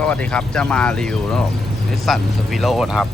สวัสดีครับ จะมารีวิวนะครับนิสสันสฟิโลนะครับ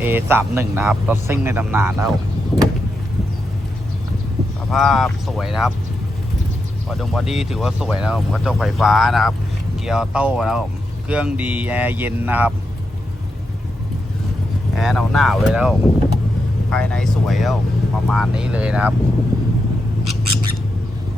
A31 นะครับรถซิ่งในตำนานนะครับสภาพสวยนะครับบอดงบอดี้ถือว่าสวยนะผมกระจกไฟฟ้านะครับ เกียร์โต้นะครับผมเครื่องดีแอร์เย็นนะครับแอร์หนาวๆเลยนะครับผมภายในสวยแล้วผมประมาณนี้เลยนะครับ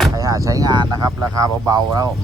ใครหาใช้งานนะครับ ราคาเบาๆนะครับผม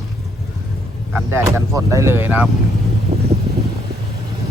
กันแดดกันฝนได้เลยนะครับ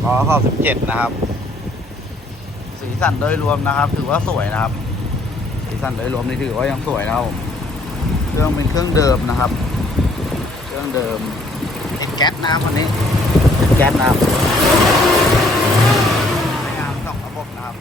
ล้อเข้า17 นะครับ สีสันโดยรวมนะครับ ถือว่าสวยนะครับ สีสันโดยรวมนี่ถือว่ายังสวยนะครับเครื่องเป็นเครื่องเดิมนะครับ เครื่องเดิมเป็นแก๊สนะครับคันนี้เป็นแก๊สนะครับใช้งานสองระบบนะครับ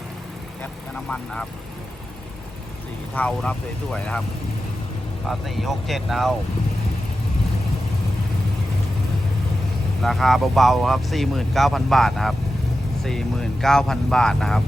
แก๊สกับน้ำมันนะครับ สีเทานะครับสวยๆนะครับภาษี67นะครับ ราคาเบาๆครับ 49,000 บาทนะครับ 49,000 บาทนะครับ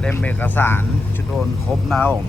เล่มเอกสารชุดโอนครบนะครับผม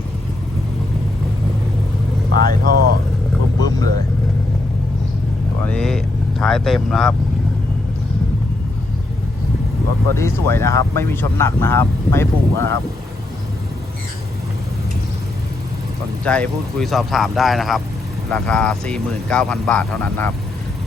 ปลายท่อบึ้มๆเลยตัวนี้ท้ายเต็มนะครับรถบอดี้สวยนะครับ ไม่มีชนหนักนะครับ ไม่ผูกนะครับ สนใจพูดคุยสอบถามได้นะครับ ราคา 49,000 บาทเท่านั้นนะครับ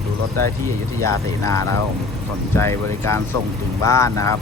ดูรถได้ที่อยุธยาเสนานะครับผมสนใจบริการส่งถึงบ้านนะครับ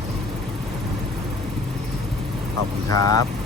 ขอบคุณครับ